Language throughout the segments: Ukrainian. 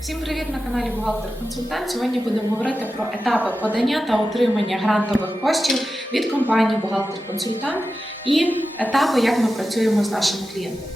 Всім привіт на каналі Бухгалтер Консультант. Сьогодні будемо говорити про етапи подання та отримання грантових коштів від компанії Бухгалтер Консультант і етапи, як ми працюємо з нашими клієнтами.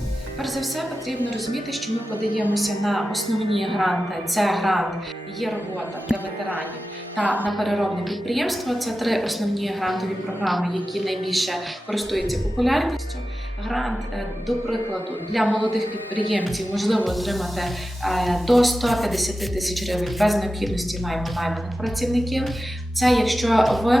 Перш за все, потрібно розуміти, що ми подаємося на основні гранти. Це грант є робота для ветеранів та на переробне підприємство. Це три основні грантові програми, які найбільше користуються популярністю. Грант, е, до прикладу, для молодих підприємців можливо отримати е, до 150 тисяч гривень без необхідності найму найманих працівників. Це якщо ви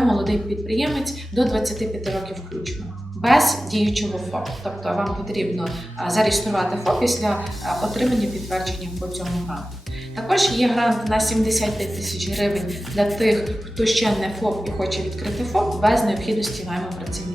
молодий підприємець до 25 років включно, без діючого ФОП. Тобто вам потрібно е, зареєструвати ФОП після отримання підтвердження по цьому гранту. Також є грант на 75 тисяч гривень для тих, хто ще не ФОП і хоче відкрити ФОП без необхідності найму працівників.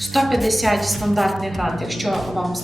150 стандартний грант, якщо вам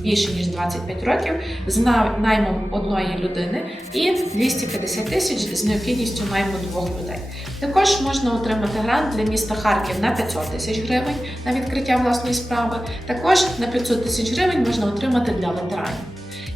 більше ніж 25 років, з наймом одної людини, і 250 тисяч з необхідністю найму двох людей. Також можна отримати грант для міста Харків на 500 тисяч гривень на відкриття власної справи. Також на 500 тисяч гривень можна отримати для ветеранів.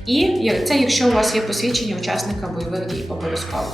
І це якщо у вас є посвідчення учасника бойових дій обов'язково.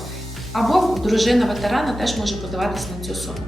Або дружина ветерана теж може подаватись на цю суму.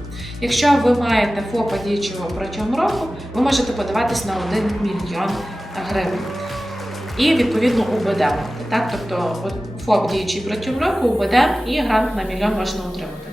Якщо ви маєте ФОПа діючого протягом року, ви можете подаватись на 1 мільйон гривень. І відповідно УБД. Так? Тобто ФОП діючий протягом року, УБД і грант на мільйон можна отримати.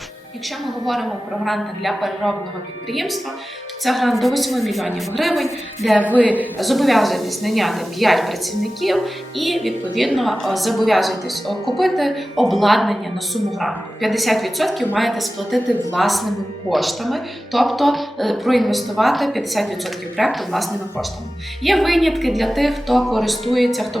Якщо ми говоримо про гранти для переробного підприємства, то це грант до 8 мільйонів гривень, де ви зобов'язуєтесь наняти 5 працівників і відповідно зобов'язуєтесь о, купити обладнання на суму гранту. 50% маєте сплатити власними коштами, тобто е, проінвестувати 50% проекту власними коштами. Є винятки для тих, хто користується, хто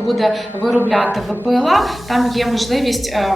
буде виробляти ВПЛА. Там є можливість е,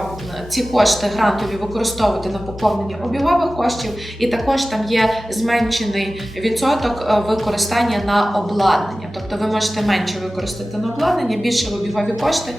ці кошти грантові використовувати на поповнення обігових коштів, і також там є зменшений відсоток е, використання на обладнання. Тобто ви можете менше використати на обладнання, більше в обігові кошти.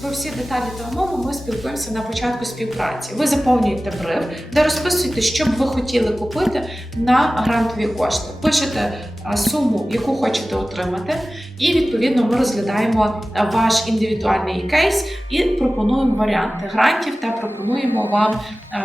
Про всі деталі та умови ми спілкуємося на початку співпраці. Ви заповнюєте бриф, де розписуєте, що б ви хотіли купити на грантові кошти. Пишете суму, яку хочете отримати, і відповідно ми розглядаємо ваш індивідуальний кейс і пропонуємо варіанти грантів та пропонуємо вам ем,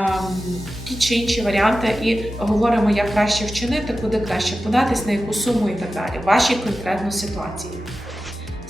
ті чи інші варіанти, і говоримо, як краще вчинити, куди краще податись, на яку суму і так далі, в вашій конкретній ситуації.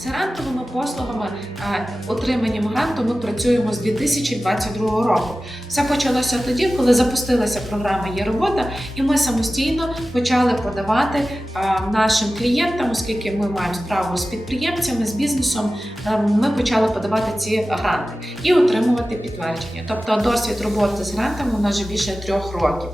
З грантовими послугами, е, отриманням гранту ми працюємо з 2022 року. Все почалося тоді, коли запустилася програма Є робота, і ми самостійно почали подавати е, нашим клієнтам, оскільки ми маємо справу з підприємцями, з бізнесом. е, Ми почали подавати ці гранти і отримувати підтвердження. Тобто досвід роботи з грантами у нас вже більше трьох років.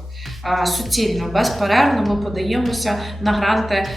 Суцільно, безперервно ми подаємося на гранти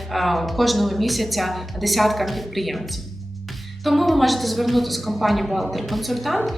кожного місяця десяткам підприємців. Тому ви можете звернутися в компанію Бухгалтер Консультант.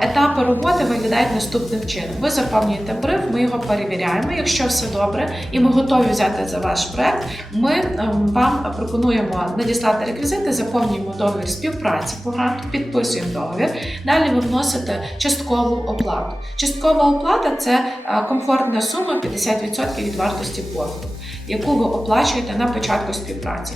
Етапи роботи виглядають наступним чином. Ви заповнюєте бриф, ми його перевіряємо. Якщо все добре, і ми готові взяти за ваш проект, ми ем, вам пропонуємо надіслати реквізити, заповнюємо договір співпраці по гранту, підписуємо договір. Далі ви вносите часткову оплату. Часткова оплата це е, комфортна сума 50% від вартості послуг, яку ви оплачуєте на початку співпраці.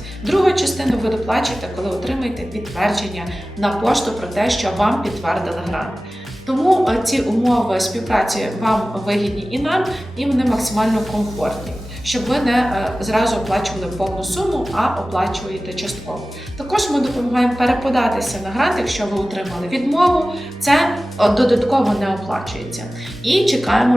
Другу частину ви доплачуєте, коли отримаєте підтвердження на пошту про те, що вам підтвердили грант. Тому е, ці умови співпраці вам вигідні і нам, і вони максимально комфортні, щоб ви не е, зразу оплачували повну суму, а оплачуєте частково. Також ми допомагаємо переподатися на грант, якщо ви отримали відмову, це е, додатково не оплачується. І чекаємо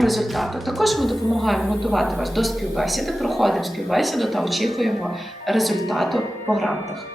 результату. Також ми допомагаємо готувати вас до співбесіди, проходимо співбесіду та очікуємо результату по грантах.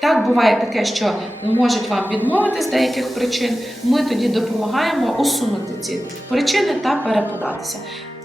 Так, буває таке, що можуть вам відмовити з деяких причин. Ми тоді допомагаємо усунути ці причини та переподатися.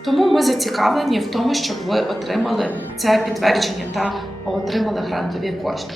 Тому ми зацікавлені в тому, щоб ви отримали це підтвердження та отримали грантові кошти.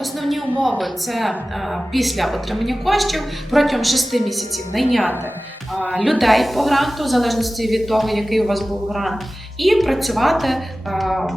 Основні умови це е, після отримання коштів протягом 6 місяців найняти е, людей по гранту, в залежності від того, який у вас був грант, і працювати е,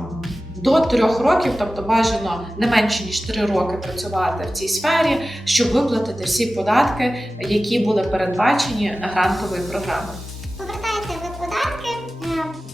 до 3 років, тобто бажано не менше ніж 3 роки працювати в цій сфері, щоб виплатити всі податки, які були передбачені грантовою програмою.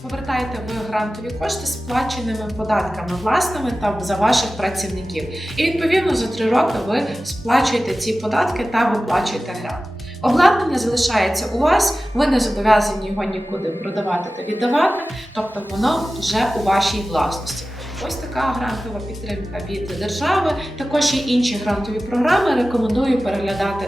Повертаєте ви грантові кошти сплаченими податками власними та за ваших працівників. І відповідно за три роки ви сплачуєте ці податки та виплачуєте грант. Обладнання залишається у вас, ви не зобов'язані його нікуди продавати та віддавати, тобто воно вже у вашій власності. Ось така грантова підтримка від держави. Також є інші грантові програми. Рекомендую переглядати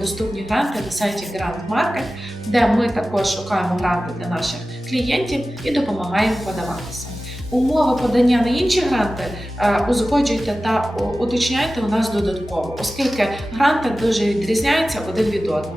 доступні гранти на сайті Grant Market, де ми також шукаємо гранти для наших клієнтів і допомагаємо подаватися. Умови подання на інші гранти е, узгоджуйте та уточняйте у нас додатково, оскільки гранти дуже відрізняються один від одного.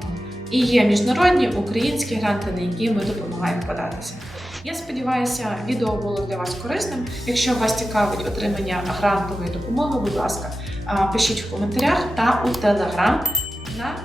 І є міжнародні українські гранти, на які ми допомагаємо податися. Я сподіваюся, відео було для вас корисним. Якщо вас цікавить отримання грантової допомоги, будь ласка, пишіть в коментарях та у Телеграм. На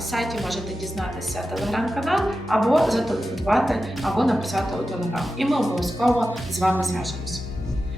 сайті можете дізнатися телеграм-канал або зателефонувати, або написати у Телеграм. І ми обов'язково з вами зв'яжемося.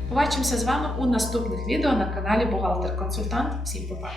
Побачимося з вами у наступних відео на каналі Бухгалтер Консультант. Всім па-па!